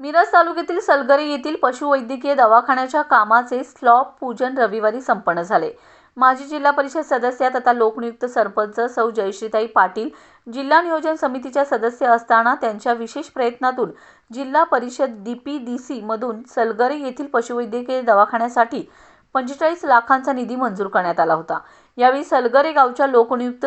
मिरज तालुक्यातील सलगरे येथील पशुवैद्यकीय दवाखान्याच्या कामाचे स्लॉप पूजन रविवारी संपन्न झाले. माजी जिल्हा परिषद सदस्या तथा लोकनियुक्त सरपंच सौ जयश्रीताई पाटील जिल्हा नियोजन समितीच्या सदस्य असताना त्यांच्या विशेष प्रयत्नातून जिल्हा परिषद डीपीडीसी मधून सलगरे येथील पशुवैद्यकीय दवाखान्यासाठी पंचेचाळीस लाखांचा निधी मंजूर करण्यात आला होता. यावेळी सलगरे गावच्या लोकनियुक्त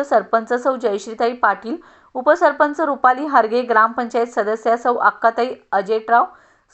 सरपंच सौ जयश्रीताई पाटील उपसरपंच रुपाली हारगे ग्रामपंचायत सदस्या सौ अक्काताई अजेटराव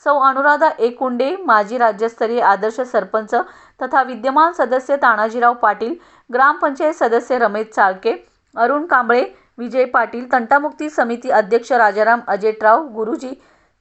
सौ अनुराधा एकुंडे माजी राज्यस्तरीय आदर्श सरपंच तथा विद्यमान सदस्य तानाजीराव पाटील ग्रामपंचायत सदस्य रमेश चाळके अरुण कांबळे विजय पाटील तंटामुक्ती समिती अध्यक्ष राजाराम अजेटराव गुरुजी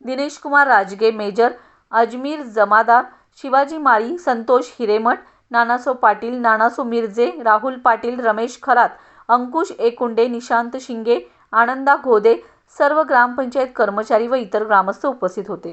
दिनेशकुमार राजगे मेजर अजमीर जमादार शिवाजी माळी संतोष हिरेमठ नानासो पाटील नानासो मिरजे राहुल पाटील रमेश खरात अंकुश एकुंडे निशांत शिंगे आनंदा घोदे सर्व ग्रामपंचायत कर्मचारी व इतर ग्रामस्थ उपस्थित होते.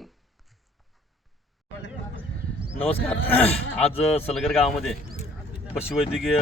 नमस्कार. आज सलगर गावामध्ये पशुवैद्यकीय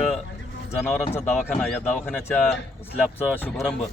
जनावरांचा दवाखाना या दवाखान्याच्या स्लॅबचा शुभारंभ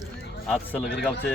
आज सलगर गावचे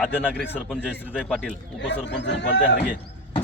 आद्य नागरिक सरपंच जयश्रीताई पाटील उपसरपंच रुपालताई हरगे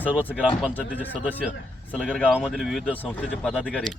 सर्वच ग्रामपंचायतीचे सदस्य सलगर गावामधील विविध संस्थेचे पदाधिकारी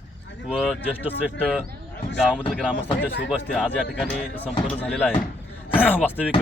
व ज्येष्ठ श्रेष्ठ गावामधील ग्रामस्थांच्या शुभ असते आज या ठिकाणी संपन्न झालेला आहे. वास्तविक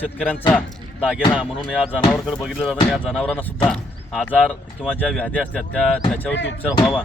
शेतकऱ्यांचा दागिना म्हणून या जनावरकडे बघितलं जातं या जनावरांना सुद्धा आजार किंवा ज्या व्याधी असतात त्या त्याच्यावरती उपचार व्हावा.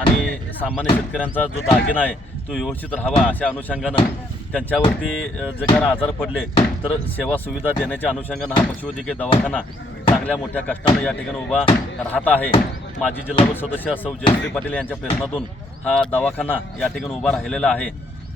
आणि सामान्य शेतकऱ्यांचा जो दागिना आहे तो व्यवस्थित राहावा अशा अनुषंगानं त्यांच्यावरती जर का आजार पडले तर सेवा सुविधा देण्याच्या अनुषंगानं हा पशुवैद्यकीय दवाखाना चांगल्या मोठ्या कष्टानं या ठिकाणी उभा राहत आहे. माजी जिल्हा सदस्य सौ जयश्री पाटील यांच्या प्रयत्नातून हा दवाखाना या ठिकाणी उभा राहिलेला आहे.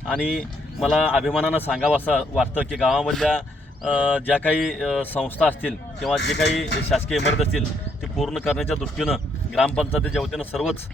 आणि मला अभिमानानं सांगावं असं वाटतं की गावामधल्या ज्या काही संस्था असतील किंवा जे काही शासकीय इमारत असतील ते पूर्ण करण्याच्या दृष्टीनं ग्रामपंचायतीच्या वतीनं सर्वच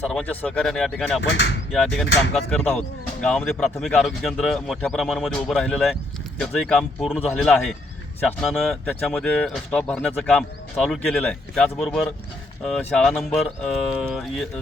सर्वांच्या सहकार्याने या ठिकाणी आपण या ठिकाणी कामकाज करत आहोत. गावामध्ये प्राथमिक आरोग्य केंद्र मोठ्या प्रमाणामध्ये उभं राहिलेलं आहे. त्याचंही काम पूर्ण झालेलं आहे. शासनानं त्याच्यामध्ये स्टॉप भरण्याचं काम चालू केलेलं आहे. त्याचबरोबर शाळा नंबर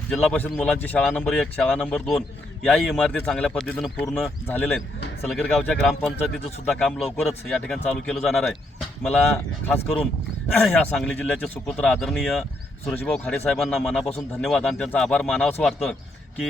जिल्हा परिषद मुलांची शाळा नंबर एक शाळा नंबर दोन याही इमारती चांगल्या पद्धतीनं पूर्ण झालेल्या आहेत. सलगर गावच्या ग्रामपंचायतीचं सुद्धा काम लवकरच या ठिकाणी चालू केलं जाणार आहे. मला खास करून ह्या सांगली जिल्ह्याचे सुपुत्र आदरणीय सुरेशभाऊ खाडेसाहेबांना मनापासून धन्यवाद आणि त्यांचा आभार मानावंसं वाटतं की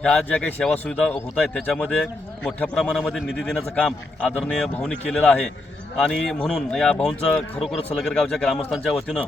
ह्या ज्या काही सेवा सुविधा होत आहेत त्याच्यामध्ये मोठ्या प्रमाणामध्ये निधी देण्याचं काम आदरणीय भाऊनी केलेलं आहे. आणि म्हणून या भाऊंचं खरोखर सलगर गावच्या ग्रामस्थांच्या वतीनं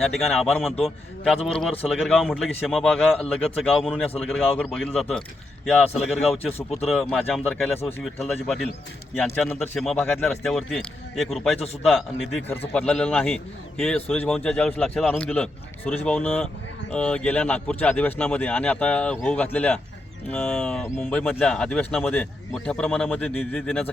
या ठिकाणी आभार मानतो. त्याचबरोबर सलगर गाव म्हटलं की शेमाबागा लगतचं गाव म्हणून या सलगर गावाकडे बघितलं जातं. या सलगर गावचे सुपुत्र माझे आमदार कैलासवासी विठ्ठलदाजी पाटील यांच्यानंतर शेमा भागातल्या रस्त्यावरती एक रुपयाचं सुद्धा निधी खर्च पडलेला नाही. हे सुरेश भाऊंच्या ज्यावेळेस लक्षात आणून दिलं सुरेश भाऊनं गेल्या नागपूरच्या अधिवेशनामध्ये आणि आता होऊ घातलेल्या मुंबईमधल्या अधिवेशनामध्ये मोठ्या प्रमाणामध्ये निधी देण्याचं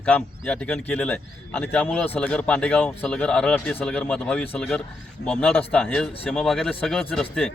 काम या ठिकाणी केलेलं आहे. आणि त्यामुळं सलगर पांडेगाव सलगर आरळाटी सलगर मधभावी सलगर बोमनाड रस्ता हे सीमाभागातले सगळंच सगळेच रस्ते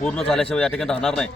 पूर्ण झाल्याशिवाय या ठिकाणी राहणार नाही.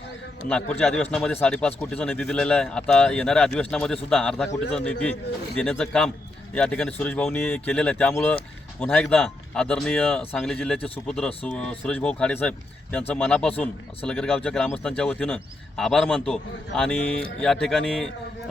नागपूरच्या अधिवेशनामध्ये साडेपाच कोटीचा निधी दिलेला आहे. आता येणाऱ्या अधिवेशनामध्ये सुद्धा अर्धा कोटीचा निधी देण्याचं काम या ठिकाणी सुरेश भाऊंनी केलेलं आहे. त्यामुळं पुन्हा एकदा आदरणीय सांगली जिल्ह्याचे सुपुत्र सु सुरेशभाऊ खाडेसाहेब यांचं मनापासून सलगरगावच्या ग्रामस्थांच्या वतीनं आभार मानतो. आणि या ठिकाणी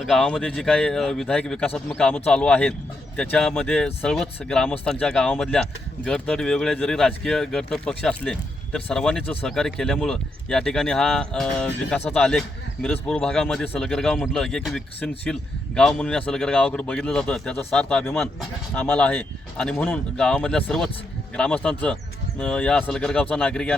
गावामध्ये जी काही विधायक विकासात्मक कामं चालू आहेत त्याच्यामध्ये सर्वच ग्रामस्थांच्या गावामधल्या गडतड वेगवेगळे जरी राजकीय गडतड पक्ष असले तर सर्वांनीच सहकार्य केल्यामुळं या ठिकाणी हा विकासाचा आलेख मिरजपूर भागामध्ये सलगरगाव म्हटलं की एक विकसनशील गाव म्हणून या सलगर गावाकडे बघितलं जातं. त्याचा सार्थ अभिमान आम्हाला आहे. आणि म्हणून गावामधल्या सर्वच ग्रामस्थांचं या सलगरगावचा नागरिक या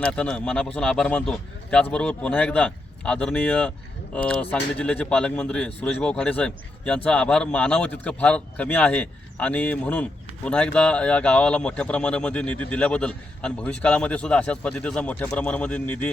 नात्यानं मनापासून आभार मानतो. त्याचबरोबर पुन्हा एकदा आदरणीय सांगली जिल्ह्याचे पालकमंत्री सुरेशभाऊ खाडेसाहेब यांचा आभार मानावं तितकं फार कमी आहे. आणि म्हणून पुन्हा एकदा या गावाला मोठ्या प्रमाणामध्ये निधी दिल्याबद्दल आणि भविष्यकाळामध्ये सुद्धा अशाच पद्धतीचा मोठ्या प्रमाणामध्ये निधी